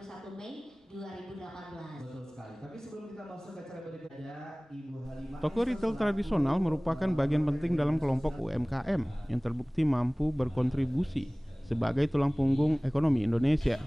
1 Mei 2018. Betul sekali. Tapi sebelum kita masuk ke acara berikut ada Ibu Halimah. Toko retail tradisional merupakan bagian penting dalam kelompok UMKM yang terbukti mampu berkontribusi sebagai tulang punggung ekonomi Indonesia.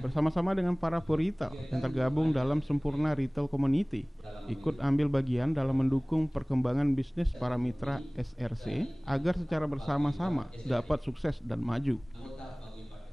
Bersama-sama dengan para puritel yang tergabung dalam Sempurna Retail Community, ikut ambil bagian dalam mendukung perkembangan bisnis para mitra SRC agar secara bersama-sama dapat sukses dan maju.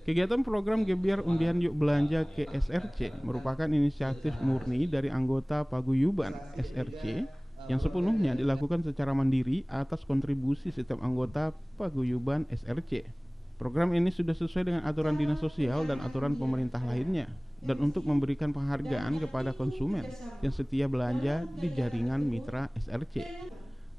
Kegiatan program Gebiar Undian Yuk Belanja ke SRC merupakan inisiatif murni dari anggota Paguyuban SRC yang sepenuhnya dilakukan secara mandiri atas kontribusi setiap anggota Paguyuban SRC. Program ini sudah sesuai dengan aturan dinas sosial dan aturan pemerintah lainnya dan untuk memberikan penghargaan kepada konsumen yang setia belanja di jaringan mitra SRC.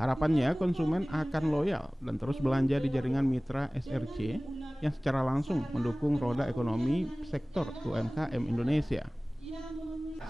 Harapannya konsumen akan loyal dan terus belanja di jaringan mitra SRC yang secara langsung mendukung roda ekonomi sektor UMKM Indonesia.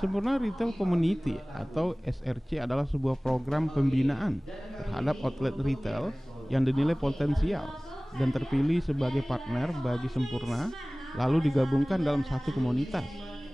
Sempurna Retail Community atau SRC adalah sebuah program pembinaan terhadap outlet retail yang dinilai potensial dan terpilih sebagai partner bagi Sempurna lalu digabungkan dalam satu komunitas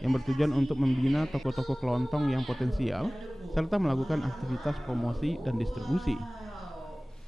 yang bertujuan untuk membina toko-toko kelontong yang potensial serta melakukan aktivitas promosi dan distribusi.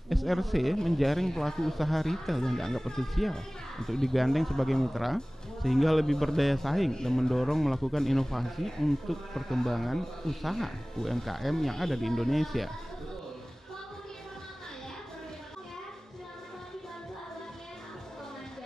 SRC menjaring pelaku usaha retail yang dianggap potensial untuk digandeng sebagai mitra sehingga lebih berdaya saing dan mendorong melakukan inovasi untuk perkembangan usaha UMKM yang ada di Indonesia.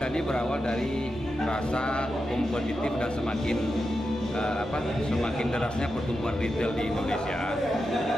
Ini berawal dari rasa kompetitif dan semakin uh, apa semakin derasnya pertumbuhan retail di Indonesia.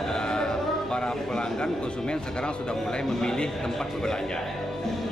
Uh, para pelanggan konsumen sekarang sudah mulai memilih tempat berbelanja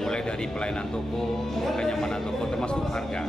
mulai dari pelayanan toko, kenyamanan toko, termasuk harga.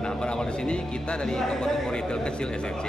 Nah, berawal di sini kita dari toko-toko retail kecil SFC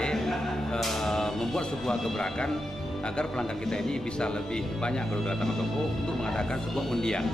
uh, membuat sebuah gebrakan agar pelanggan kita ini bisa lebih banyak kalau datang ke toko untuk mengadakan sebuah undian.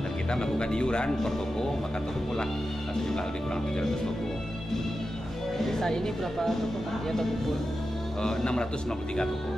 Dan kita melakukan iuran per toko maka toko pula sejumlah lebih kurang 700 toko. Desa ini berapa toko ya toko pun. Uh, 693 toko.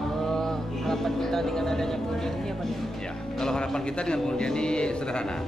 Uh, harapan kita dengan adanya pengundian ini apa nih? Ya kalau harapan kita dengan pengundian ini sederhana.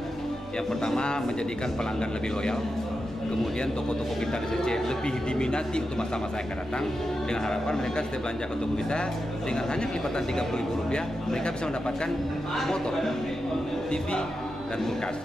Yang pertama menjadikan pelanggan lebih loyal kemudian toko-toko kita di SC lebih diminati untuk masa-masa yang akan datang dengan harapan mereka setiap belanja ke toko kita dengan hanya kelipatan rp rupiah mereka bisa mendapatkan motor, TV, dan kulkas.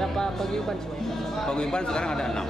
Berapa paguyuban semuanya? Paguyuban sekarang ada enam.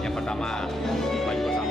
Yang pertama Maju Bersama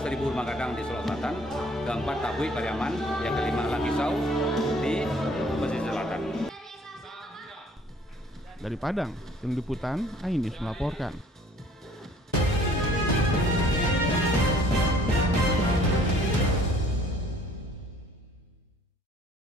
Seribu Rumah Gadang di Solo Selatan, keempat Tabui Pariaman, yang kelima Langisau di pesisir selatan. Dari Padang, tim liputan Ainis melaporkan.